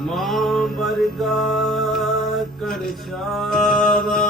ਮਾਂ ਵਰਗਾ ਕੜਛਾਵਾ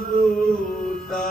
ਬੂਟਾ।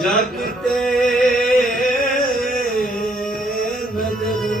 ਜਗ ਤੇ ਨਜ਼ਰ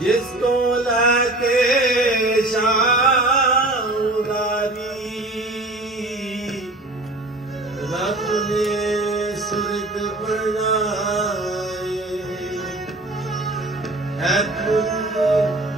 ਜਿਸ ਤੋਂ ਲੈ ਕੇ ਸ਼ਾਮ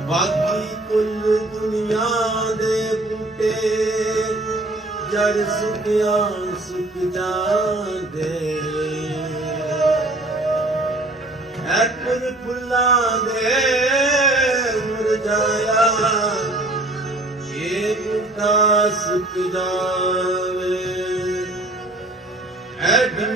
ਬਾਕੀ ਕੁੱਲ ਦੁਨੀਆ ਦੇ ਬੂਟੇ, ਜੜ ਸੁਕਿਆ ਸੁਕ ਜਾਂਦੇ। ਹੈ ਕੁਝ ਫੁੱਲਾਂ ਦੇ ਮੁਰਝਾਇਆ ਇਹ ਬੂਟਾ ਸੁੱਕ ਜਾਵੇ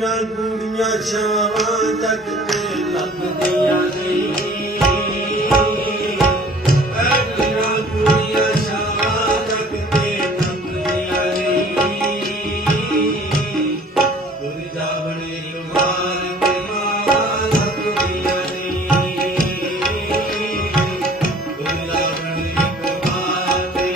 ਐਡੀਆਂ ਗੂੜੀਆਂ ਛਾਵਾਂ ਜਗ ਤੇ ਲੱਗਦੀਆਂ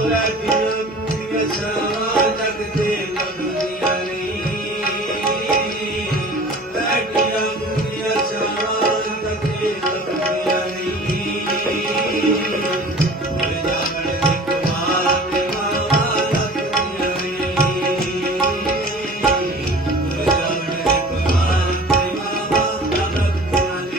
ولكن يسار